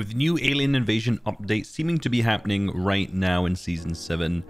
With new Alien Invasion updates seeming to be happening right now in Season 7,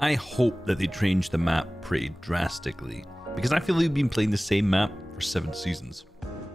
I hope that they change the map pretty drastically, because I feel we've been playing the same map for 7 seasons.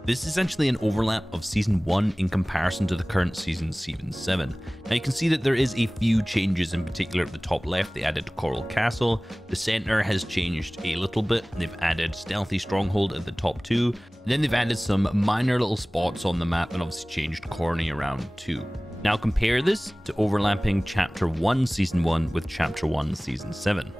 This is essentially an overlap of Season 1 in comparison to the current season, Season 7. Now you can see that there is a few changes in particular at the top left, they added Coral Castle, the centre has changed a little bit, they've added Stealthy Stronghold at the top two, then they've added some minor little spots on the map and obviously changed Corny around too. Now compare this to overlapping Chapter 1 Season 1 with Chapter 1 Season 7.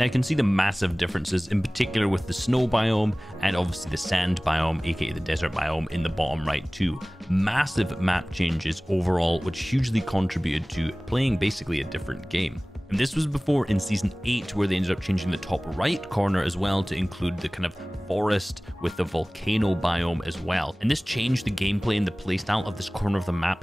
Now you can see the massive differences in particular with the snow biome and obviously the sand biome aka the desert biome in the bottom right too. Massive map changes overall which hugely contributed to playing basically a different game. And this was before in season 8 where they ended up changing the top right corner as well to include the kind of forest with the volcano biome as well. And this changed the gameplay and the playstyle of this corner of the map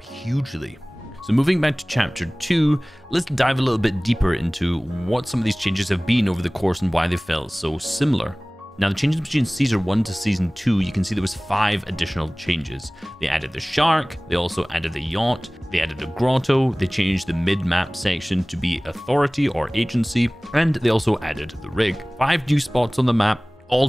hugely. So moving back to chapter 2, let's dive a little bit deeper into what some of these changes have been over the course and why they felt so similar. Now the changes between season 1 to season 2, you can see there was 5 additional changes. They added the shark, they also added the yacht, they added the grotto, they changed the mid-map section to be authority or agency, and they also added the rig. 5 new spots on the map, all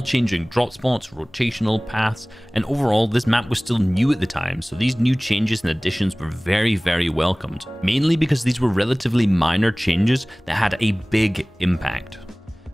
changing drop spots, rotational paths, and overall this map was still new at the time, so these new changes and additions were very, very welcomed, mainly because these were relatively minor changes that had a big impact.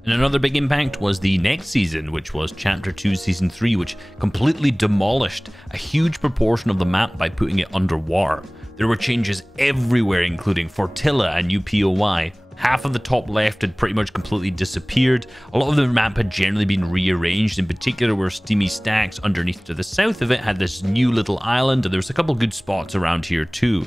And another big impact was the next season, which was Chapter 2 Season 3, which completely demolished a huge proportion of the map by putting it underwater. There were changes everywhere, including Fortilla and UPOY, Half of the top left had pretty much completely disappeared. A lot of the map had generally been rearranged, in particular where Steamy Stacks underneath to the south of it had this new little island, and there was a couple good spots around here too.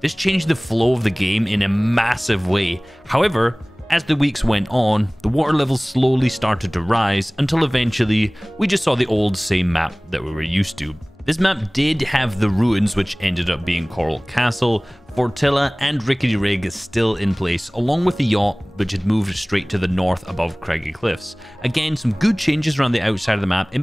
This changed the flow of the game in a massive way. However, as the weeks went on, the water levels slowly started to rise until eventually we just saw the old same map that we were used to. This map did have the ruins which ended up being Coral Castle, Fortilla and Rickety Rig still in place, along with the yacht, which had moved straight to the north above Craggy Cliffs. Again, some good changes around the outside of the map, in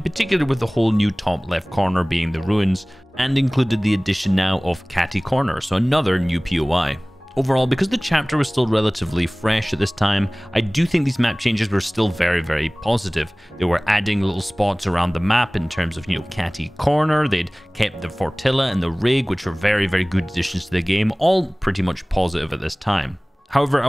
particular with the whole new top left corner being the ruins, and included the addition now of Catty Corner, so another new POI. Overall, because the chapter was still relatively fresh at this time, I do think these map changes were still very, very positive. They were adding little spots around the map in terms of, you know, Catty Corner, they'd kept the Fortilla and the Rig, which were very, very good additions to the game, all pretty much positive at this time. However, I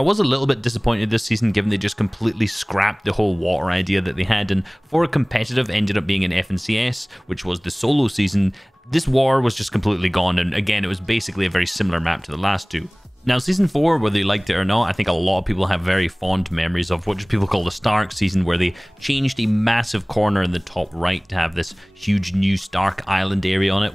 was a little bit disappointed this season given they just completely scrapped the whole water idea that they had and for a competitive ended up being an FNCS, which was the solo season, this war was just completely gone and again it was basically a very similar map to the last two. Now, season four, whether you liked it or not, I think a lot of people have very fond memories of what people call the Stark season, where they changed a massive corner in the top right to have this huge new Stark Island area on it,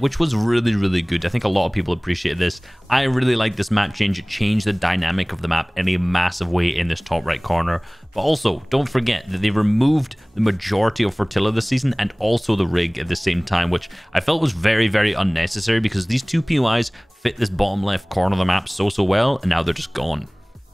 which was really, really good. I think a lot of people appreciated this. I really like this map change. It changed the dynamic of the map in a massive way in this top right corner. But also, don't forget that they removed the majority of Fortilla this season and also the rig at the same time, which I felt was very, very unnecessary because these two POIs fit this bottom left corner of the map so, so well, and now they're just gone.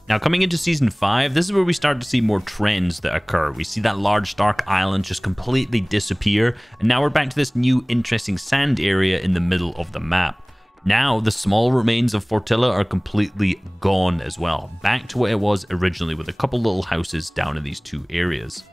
Now, coming into Season 5, this is where we start to see more trends that occur. We see that large Stark Island just completely disappear, and now we're back to this new interesting sand area in the middle of the map. Now, the small remains of Fortilla are completely gone as well, back to what it was originally with a couple little houses down in these two areas.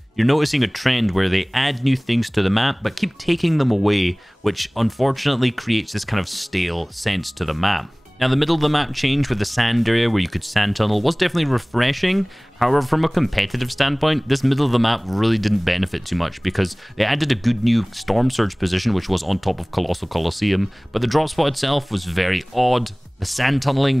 You're noticing a trend where they add new things to the map, but keep taking them away, which unfortunately creates this kind of stale sense to the map. Now, the middle of the map change with the sand area where you could sand tunnel was definitely refreshing. However, from a competitive standpoint, this middle of the map really didn't benefit too much because they added a good new storm surge position, which was on top of Colossal Coliseum, but the drop spot itself was very odd. The sand tunneling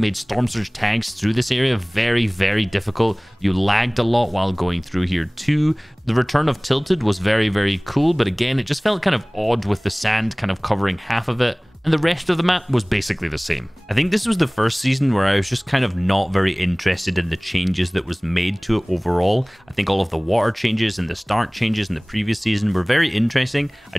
made storm surge tags through this area very, very difficult. You lagged a lot while going through here too. The return of Tilted was very, very cool, but again, it just felt kind of odd with the sand kind of covering half of it and the rest of the map was basically the same. I think this was the first season where I was just kind of not very interested in the changes that was made to it overall. I think all of the water changes and the Stark changes in the previous season were very interesting. I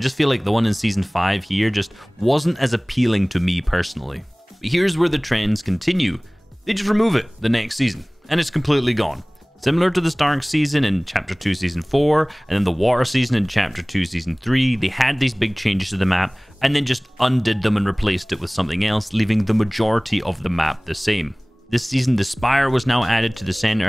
just feel like the one in season 5 here just wasn't as appealing to me personally. But here's where the trends continue. They just remove it the next season, and it's completely gone. Similar to the Stark season in Chapter 2, Season 4, and then the Water season in Chapter 2, Season 3, they had these big changes to the map and then just undid them and replaced it with something else, leaving the majority of the map the same. This season, the Spire was now added to the center,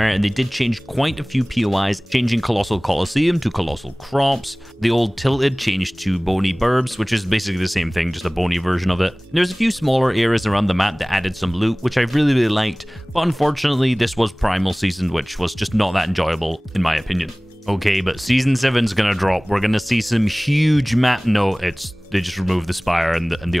and they did change quite a few POIs, changing Colossal Coliseum to Colossal Crops. The old Tilted changed to Boney Burbs, which is basically the same thing, just a bony version of it. There's a few smaller areas around the map that added some loot, which I really, really liked, but unfortunately, this was Primal Season, which was just not that enjoyable, in my opinion. Okay, but Season 7's gonna drop. We're gonna see some huge map... No, it's... They just removed the Spire and the, and the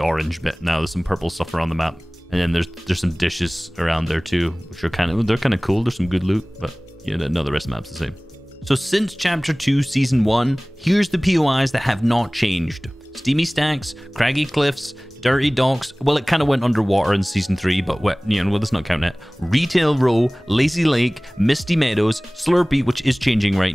orange bit. Now there's some purple stuff around the map. And then there's there's some dishes around there too, which are kind of they're kind of cool. There's some good loot, but yeah, no, the rest of the map's the same. So since Chapter 2, Season 1, here's the POIs that have not changed. Steamy Stacks, Craggy Cliffs, Dirty Docks, well, it kind of went underwater in Season 3, but you know, well, let's not count it. Retail Row, Lazy Lake, Misty Meadows, Slurpy, which is changing right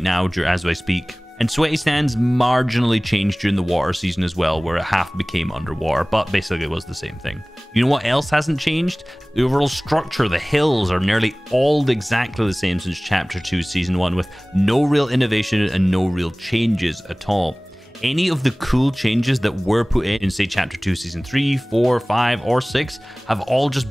now as I speak, and Sweaty Sands marginally changed during the water season as well, where it half became underwater, but basically it was the same thing. You know what else hasn't changed? The overall structure, the hills are nearly all exactly the same since Chapter 2 Season 1, with no real innovation and no real changes at all. Any of the cool changes that were put in, in say Chapter 2 Season 3, 4, 5, or 6 have all just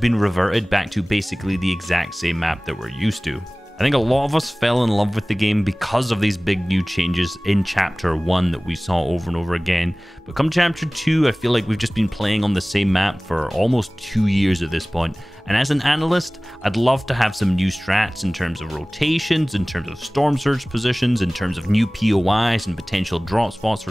been reverted back to basically the exact same map that we're used to. I think a lot of us fell in love with the game because of these big new changes in Chapter 1 that we saw over and over again. But come Chapter 2, I feel like we've just been playing on the same map for almost two years at this point. And as an analyst, I'd love to have some new strats in terms of rotations, in terms of storm surge positions, in terms of new POIs and potential drop spots for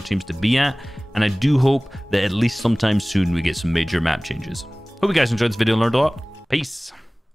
teams to be at. And I do hope that at least sometime soon we get some major map changes. Hope you guys enjoyed this video and learned a lot. Peace.